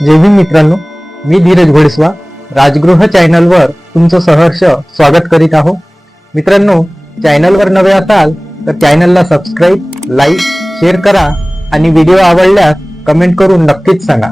जय भीम मित्रांनो मी धीरज घोडेस्वा राजगृह चॅनलवर तुमचं सहर्ष स्वागत करीत आहो. मित्रांनो चॅनलवर नवे असाल तर चॅनलला सबस्क्राईब लाईक शेअर करा आणि व्हिडिओ आवडल्यास कमेंट करून नक्कीच सांगा.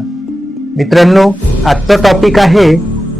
मित्रांनो आजचं टॉपिक आहे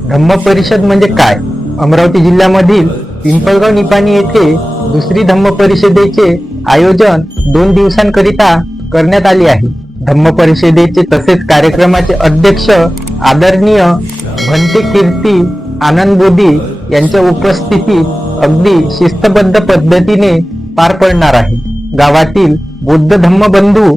धम्म परिषद म्हणजे काय? अमरावती जिल्ह्यामधील पिंपळगाव निपाणी येथे दुसरी धम्म परिषदेचे आयोजन दोन दिवसांकरिता करण्यात आले आहे. धम्म परिषदेचे तसेच कार्यक्रमाचे अध्यक्ष आदरणीय भंते कीर्ती आनंद बोधी यांच्या उपस्थितीत अगदी शिस्तबद्ध पद्धतीने पार पडणार आहे. गावातील बौद्ध धम्म बंधू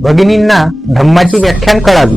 भगिनींना धम्माची व्याख्यान कळावी.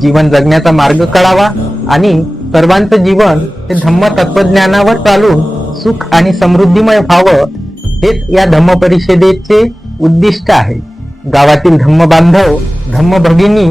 जीवन जगण्याचा मार्ग कळावा आणि सर्वांचं जीवन हे धम्म तत्वज्ञानावर चालून सुख आणि समृद्धीमय व्हावं हेच या धम्म परिषदेचे उद्दिष्ट आहे. गावातील धम्म बांधव धम्म भगिनी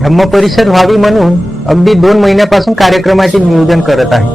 धम्म परिषद व्हावी म्हणून अगदी दोन महिन्यापासून कार्यक्रमाचे नियोजन करत आहे.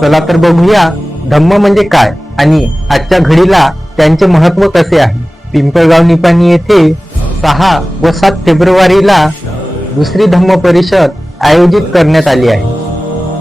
चला तर बघूया धम्म म्हणजे काय आणि आजच्या घडीला त्यांचे महत्त्व कसे आहे. पिंपळगाव निपाणी येथे सहा व सात फेब्रुवारीला दुसरी धम्म परिषद आयोजित करण्यात आली आहे.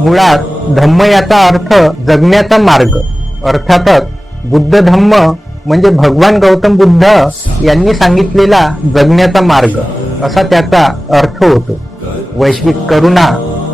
मुळात धम्म याचा अर्थ जगण्याचा मार्ग अर्थातच बुद्ध धम्म म्हणजे भगवान गौतम बुद्ध यांनी सांगितलेला जगण्याचा मार्ग असा त्याचा अर्थ होतो. वैश्विक करुणा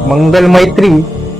मंगल मैत्री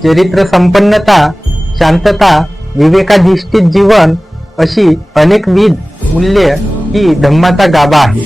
चरित्र संपन्नता शांतता विवेकाधिष्ठित जीवन अशी अनेकविध मूल्य ही धम्माचा गाभा आहे.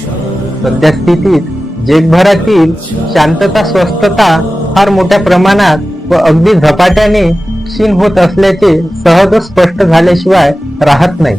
सध्या स्थितीत जगभरातील शांतता स्वस्थता फार मोठ्या प्रमाणात व अगदी झपाट्याने क्षीण होत असल्याचे सहज स्पष्ट झाल्याशिवाय राहत नाही.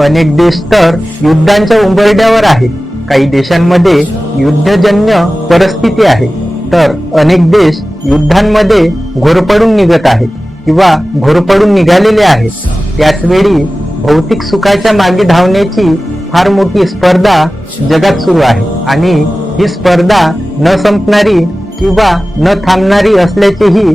अनेक देश तर युद्धांच्या उंबरड्यावर आहेत. काही देशांमध्ये युद्धजन्य परिस्थिती आहे. तर अनेक देश युद्धांमध्ये घोरपडून निघत आहेत किंवा घोरपडून निघालेले आहेत. त्याच वेळी भौतिक सुखाच्या मागे धावण्याची फार मोठी स्पर्धा जगात सुरू आहे आणि ही स्पर्धा न संपणारी किंवा न थांबणारी असल्याचेही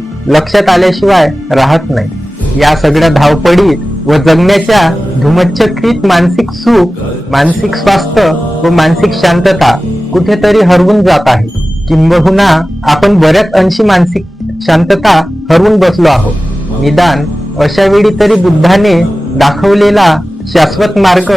लक्षात आल्याशिवाय राहत नाही. या सगळ्या धावपडीत व जगण्याच्या धुमच्छक्रीत मानसिक सुख मानसिक स्वास्थ्य व मानसिक शांतता कुठेतरी हरवून जात आहे. किंबहुना आपण बऱ्याच अंशी मानसिक शांतता हरवून बसलो आहोत. निदान अशा वेळी तरी बुद्धाने दाखवलेला शाश्वत मार्ग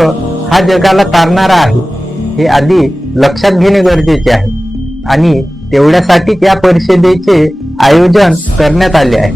हा जगाला तारणारा आहे. हे आधी लक्षात घेणे गरजेचे आहे. आणि तेवढ्यासाठीच या परिषदेचे आयोजन करण्यात आले आहे.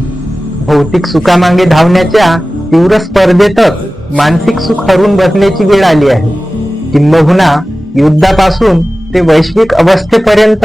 भौतिक सुखामागे धावण्याच्या तीव्र स्पर्धेतच मानसिक सुख हरून बसण्याची वेळ आली आहे. किंबहुना युद्धापासून ते वैश्विक अवस्थेपर्यंत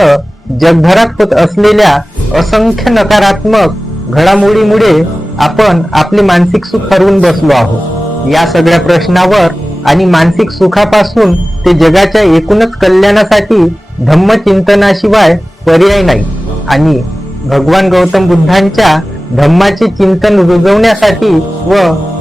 जगभरात होत असलेल्या असंख्य नकारात्मक घडामोडीमुळे आपण आपले मानसिक सुख हरवून बसलो आहोत. या सगळ्या प्रश्नावर आणि मानसिक सुखापासून ते जगाच्या एकूणच कल्याणासाठी धम्मचिंतनाशिवाय पर्याय नाही. आणि भगवान गौतम बुद्धांच्या धम्माचे चिंतन रुजवण्यासाठी व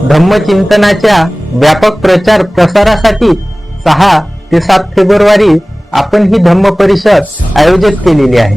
धम्मचिंतनाच्या व्यापक प्रचार प्रसारासाठी सहा ते सात फेब्रुवारी आपण ही धम्म परिषद आयोजित केलेली आहे.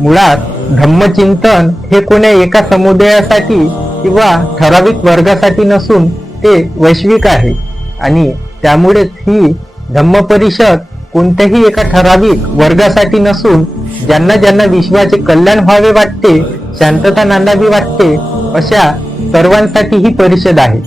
मुळात धम्मचिंतन हे कोण्या एका समुदायासाठी किंवा ठराविक वर्गासाठी नसून ते वैश्विक आहे आणि त्यामुळेच ही धम्म परिषद कोणत्याही एका ठराविक वर्गासाठी नसून ज्यांना ज्यांना विश्वाचे कल्याण व्हावे वाटते शांतता नांदावी वाटते अशा सर्वांसाठी ही परिषद आहे.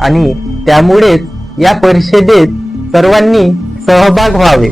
आणि त्यामुळेच या परिषदेत सर्वांनी सहभाग व्हावे.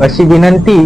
अशी विनंती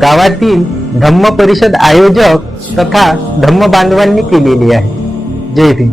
गावातील धम्म परिषद आयोजक तथा धम्म बांधवांनी केलेली आहे. जय भीम.